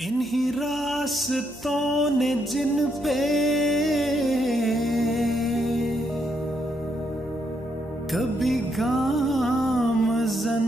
इन्हीं रास्तों ने जिन पे कभी गामजन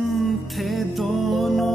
थे दोनों।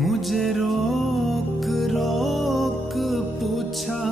मुझे रोक रोक पूछा,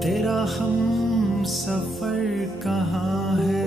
तेरा हम सफ़र कहाँ है?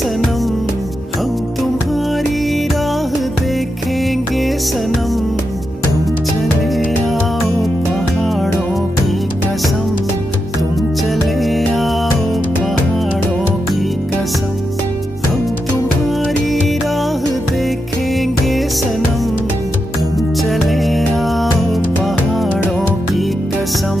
कसम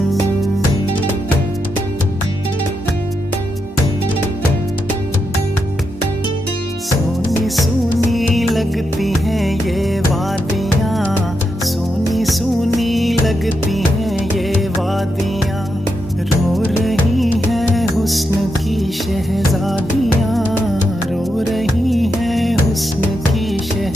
सोनी सोनी लगती हैं ये वादियाँ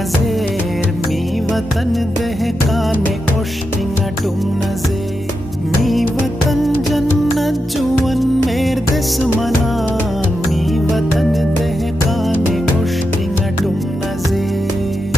tum nazer Mi vatan dehkane oshtinga tum nazer Mi vatan jannat juwan mer des manan Mi vatan dehkane oshtinga tum nazer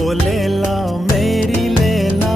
ओ लैला मेरी लैला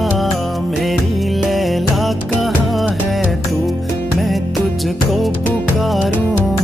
मेरी लैला कहाँ है तू मैं तुझको पुकारूं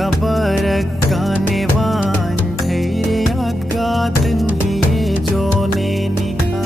खबर गाने वान थे गातन हिए जोने निखा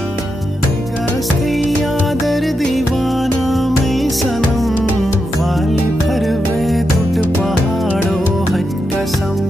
गस्तैया दर दीवाना मैं सनम, वाली फरवे तुट पहाड़ो हन कसम।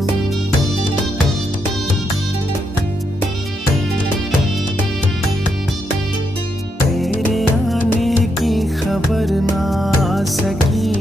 तेरे आने की खबर ना आ सकी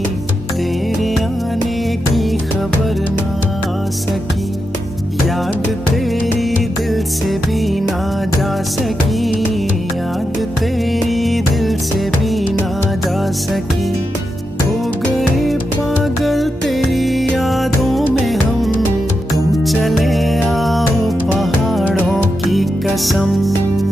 खबर ना सकी। याद तेरी दिल से भी ना जा सकी।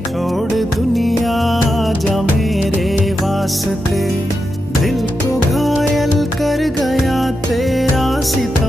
छोड़ दुनिया जा मेरे वास्ते। दिल को घायल कर गया तेरा सिता।